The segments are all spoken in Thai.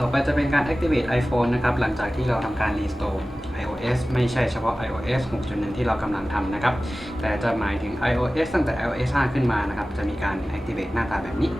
ต่อไปจะเป็นการ activate iPhone นะครับ หลังจากที่เราทำการ restore iOS ไม่ใช่เฉพาะ iOS 6.1 ที่เรากำลังทำนะครับ แต่จะหมายถึง iOS ตั้งแต่ iOS 5 ขึ้นมานะครับ จะมีการ activate หน้าตาแบบนี้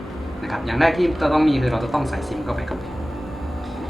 นะครับ อย่างแรกที่จะต้องมีคือเราจะต้องใส่ซิมเข้าไปก่อน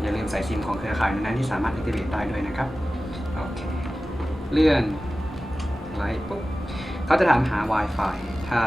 อย่าลืมใส่ซิมของเครือข่ายนั้นที่สามารถ activate ได้ด้วยนะครับ โอเค เลื่อนไลท์ปุ๊บเขาจะถามหา Wi-Fi ถ้า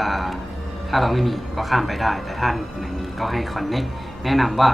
ถ้าเราไม่มีก็ข้ามไปได้ แต่ถ้าไหนมีก็ให้ connect แนะนำว่า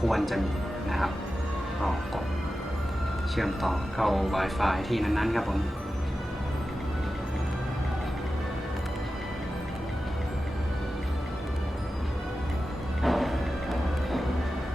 ควรจะมีนะครับก็กดเชื่อมต่อเข้า Wi-Fi ที่นั้นๆครับผม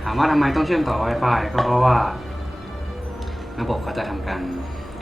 ถามว่าทำไมต้องเชื่อมต่อ Wi-Fi ก็เพราะว่า ระบบเขาจะทำการ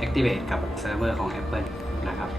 activate กับเซิร์ฟเวอร์ของ Apple นะครับ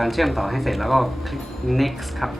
การเชื่อมต่อให้เสร็จแล้วก็คลิก next ครับ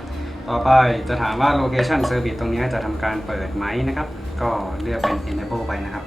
ต่อไปจะถามว่า location service ตรงนี้จะทำการเปิดไหมนะครับ ก็เลือกเป็น enable ไปนะครับ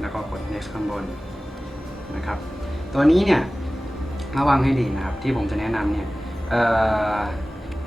แล้วก็กด next ข้างบนนะครับ ตัวนี้เนี่ยระวังให้ดีนะครับ ที่ผมจะแนะนำเนี่ย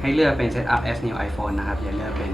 ให้เลือกเป็น setup as new iPhone นะครับ อย่าเลือกเป็น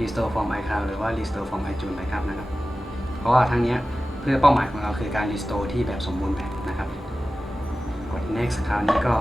restore from iCloud หรือว่า restore from iTunes นะครับนะครับ เพราะว่าทั้งนี้เพื่อเป้าหมายของเราคือการ restore ที่แบบสมบูรณ์แบบนะครับ ด next คราวนี้ก็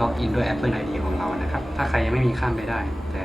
ล็อกอินด้วย Apple ID ของเรานะครับ ถ้าใครยังไม่มีข้ามไปได้ แต่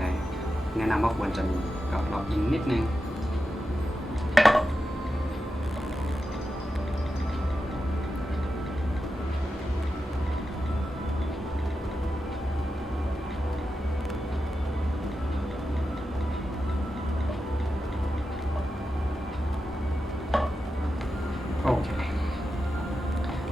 แนะนำว่าควรจะมีก็ล็อกอินนิดนึง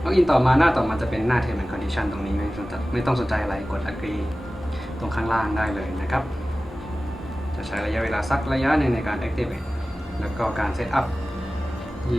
ล็อกอินต่อมาหน้าต่อมาจะเป็นหน้า Term and Condition ตรงนี้ไม่สนใจไม่ต้องสนใจอะไรกด agree ตรงข้างล่างได้เลยนะครับ จะใช้ระยะเวลาสักระยะหนึ่งในการ activate แล้วก็การ set up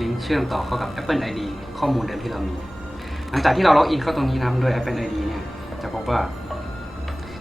ลิงก์เชื่อมต่อเข้ากับ Apple ID ข้อมูลเดิมที่เรามี หลังจากที่เราล็อกอินเข้าตรงนี้นะครับด้วย Apple ID เนี่ยจะพบว่า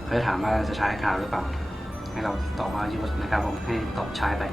เขาจะถามว่าจะใช้ข่าวหรือเปล่า ให้เราตอบว่า use นะครับผมให้ตอบใช้ไป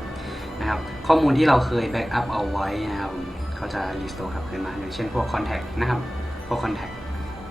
นะครับ ข้อมูลที่เราเคยแบ็กอัพเอาไว้นะครับ เขาจะ restore กลับคืนมาอย่างเช่นพวก contact นะครับพวก contact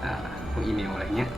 อ่าพวกอีเมลอะไรเงี้ย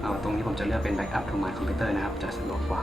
เอาตรงนี้ผมจะเลือกเป็น backup to my computer นะครับ จะสะดวกกว่า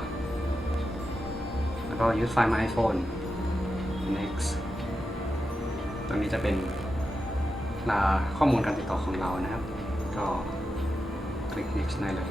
แล้วก็ use find my iPhone next ตรงนี้จะเป็นข้อมูลการติดต่อของเรานะครับ ก็คลิก next ได้เลย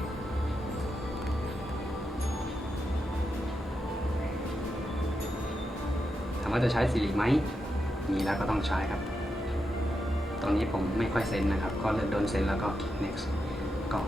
ถามว่าจะใช้ Siri ไหม มีแล้วก็ต้องใช้ครับตอนนี้ผมไม่ค่อยเซ็นนะครับ ก็เลือกโดนเซ็นแล้วก็คลิก next ก็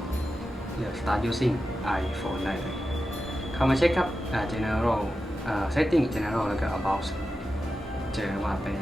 เลือก start using iPhone ได้เลย เข้ามาเช็คครับ general setting general แล้วก็ about เจอว่าเป็น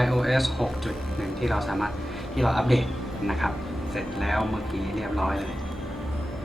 iOS 6.1 ที่เราสามารถที่เราอัปเดตนะครับ เสร็จแล้วเมื่อกี้เรียบร้อยเลย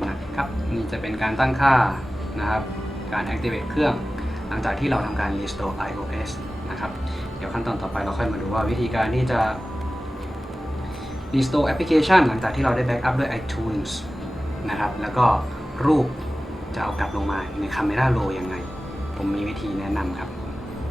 นะครับ นี่จะเป็นการตั้งค่านะครับ การ activate เครื่อง หลังจากที่เราทำการ restore iOS นะครับ เดี๋ยวขั้นตอนต่อไปเราค่อยมาดูว่าวิธีการที่จะ install application หลังจากที่เราได้ backup ด้วย iTunes นะครับ แล้วก็รูปจะเอากลับลงมาใน Camera Raw ยังไง ผมมีวิธีแนะนำครับ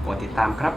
โปรดติดตามครับ